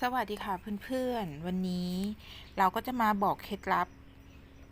สวัสดีค่ะเพื่อนๆ วันนี้เราก็จะมาบอกเคล็ดลับ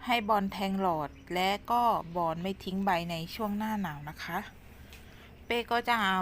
ให้บอลแทงหลอดและก็บอลไม่ทิ้งใบในช่วงหน้าหนาวนะคะ เป้ก็จะเอา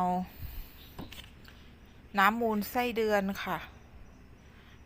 น้ำมูลไส้เดือนค่ะ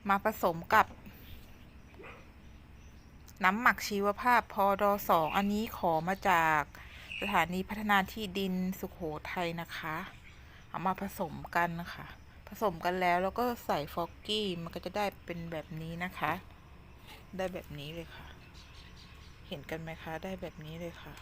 มาผสมกับ น้ำหมักชีวภาพพอดอสองอันนี้ขอมาจากสถานีพัฒนาที่ดินสุขโขทัยนะคะ เอามาผสมกันนะคะ สมกันแล้วแล้วก็ใส่ฟอกกี้มันก็จะได้เป็นแบบนี้นะคะ ได้แบบนี้เลยค่ะ เห็นกันไหมคะ ได้แบบนี้เลยค่ะ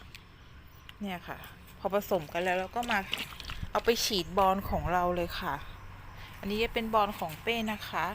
เนี่ยค่ะ พอผสมกันแล้วเราก็มาเอาไปฉีดบอลของเราเลยค่ะ อันนี้จะเป็นบอลของเป้นะคะ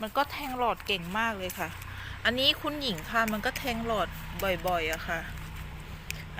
มันก็แทงหลอดเก่งมากเลยค่ะ อันนี้คุณหญิงค่ะมันก็แทงหลอดบ่อยๆอะค่ะ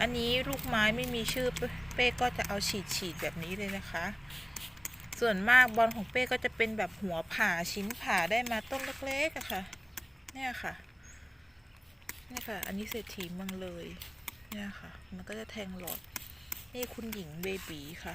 อันนี้ลูกไม้ไม่มีชื่อเป้ก็จะเอาฉีดฉีดๆแบบนี้เลยนะคะ ส่วนมากบอลของเป้ก็จะเป็นแบบหัวผ่าชิ้นผ่าได้มาต้นเล็กๆอะค่ะ เนี่ยค่ะเนี่ยค่ะ อันนี้เศรษฐีเมืองเลย เนี่ยค่ะ มันก็จะแทงหลอด นี่คุณหญิงเบบีค่ะ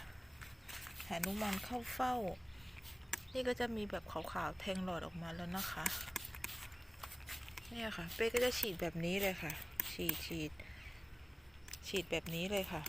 หานุมานเข้าเฝ้า นี่ก็จะมีแบบขาวๆแทงหลอดออกมาแล้วนะคะ เนี่ยค่ะ เป้ก็จะฉีดแบบนี้เลยค่ะ ฉีดฉีดฉีดแบบนี้เลยค่ะ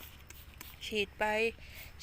ฉีดไป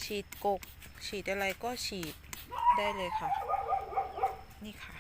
ฉีดกก ฉีดอะไรก็ฉีดได้เลยค่ะ นี่ค่ะ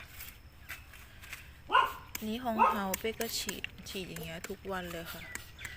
นี่ฮองเฮาเป้ก็ฉีดฉีดอย่างเงี้ยทุกวันเลยค่ะ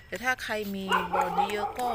แต่ถ้าใครมีบอลเยอะก็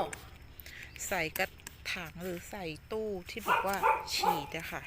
ใส่กระถางหรือใส่ตู้ที่แบบว่าฉีดอะค่ะ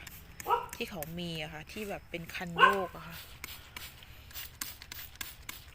ที่เขามีอะค่ะ ที่แบบเป็นคันโยกอะค่ะ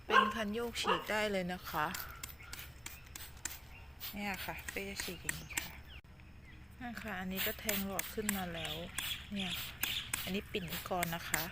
เป็นคันโยกฉีดได้เลยนะคะ เนี่ยค่ะเป้จะฉีดอย่างนี้ค่ะนั่ค่ะอันนี้ก็แทงหลอดขึ้นมาแล้ว เนี่ย อันนี้ปิ่นนิกรนะคะ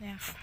เนี่ยค่ะ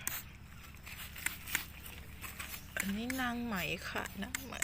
อันนี้นางไหมค่ะนางไหม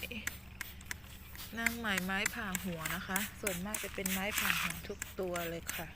นางไหมไม้ผ่าหัวนะคะ ส่วนมากจะเป็นไม้ผ่าหัวทุกตัวเลยค่ะ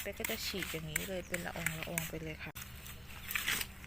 เป้ก็จะฉีดอย่างนี้เลยเป็นละองละอองไปเลยค่ะ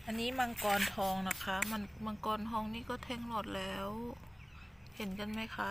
อันนี้มังกรทองนะคะ มันมังกรทองนี่ก็แทงหลอดแล้ว เห็นกันไหมคะ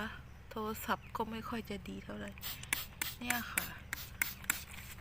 โทรศัพท์ก็ไม่ค่อยจะดีเท่าไหร่ เนี่ยค่ะ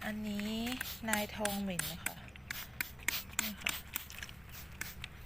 อันนี้นายทองเหม็นนะคะนี่ค่ะ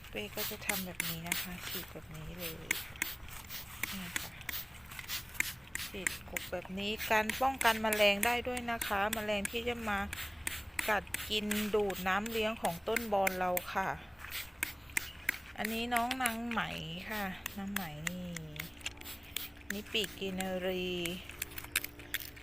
เป้ก็จะทำแบบนี้นะคะ ฉีดแบบนี้เลยนี่ค่ะฉีดกบแบบนี้การป้องกันแมลงได้ด้วยนะคะแมลงที่จะมากัดกินดูดน้ำเลี้ยงของต้นบอลเราค่ะ อันนี้น้องนางไหมค่ะนางไหมนี่ นี่ปีกกินรี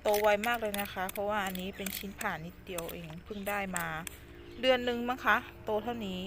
โตไวมากเลยนะคะ เพราะว่าอันนี้เป็นชิ้นผ่านิดเดียวเองเพิ่งได้มา เดือนหนึ่งมั้งคะ โตเท่านี้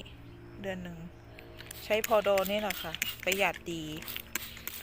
เดือนหนึ่งใช้พอดอนี่แหละค่ะ ประหยัดดี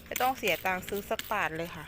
ไม่ต้องเสียตังค์ซื้อสักบาทเลยค่ะ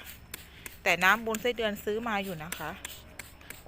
แต่น้ำบุญไส้เดือนซื้อมาอยู่นะคะ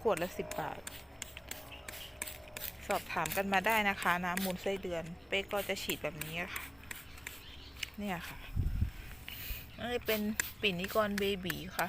ขวดละสิบบาท สอบถามกันมาได้นะคะ น้ำมูลไส้เดือน เป๊กก็จะฉีดแบบนี้ค่ะ เนี่ยค่ะ อันนี้เป็นปิ่นนิกรเบบีค่ะ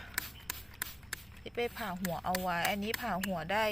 ที่เป้ผ่าหัวเอาไว้ อันนี้ผ่าหัวได้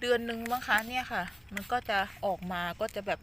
เดือนนึงมั้งคะเนี่ยค่ะ มันก็จะออกมาก็จะแบบ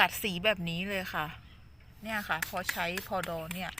กัดสีแบบนี้เลยค่ะ เนี่ยค่ะ พอใช้พอดอเนี่ย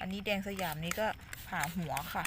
อันนี้แดงสยามนี้ก็ผ่าหัวค่ะ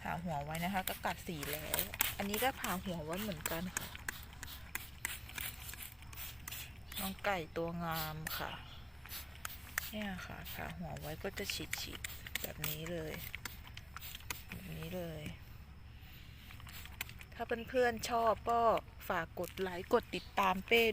ผ่าหัวไว้นะคะ ก็กัดสีแล้ว อันนี้ก็ผ่าหัวไว้เหมือนกันค่ะ น้องไก่ตัวงามค่ะ เนี่ยค่ะผ่าหัวไว้ก็จะฉีดฉีดแบบนี้เลย แบบนี้เลย ถ้าเพื่อนๆชอบก็ฝากกดไลค์กดติดตามเป้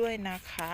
ด้วยนะคะ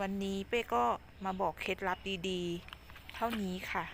วันนี้เป้ก็มาบอกเคล็ดลับดีๆ เท่านี้ค่ะ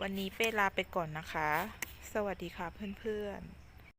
วันนี้เป้ลาไปก่อนนะคะ สวัสดีค่ะเพื่อนๆ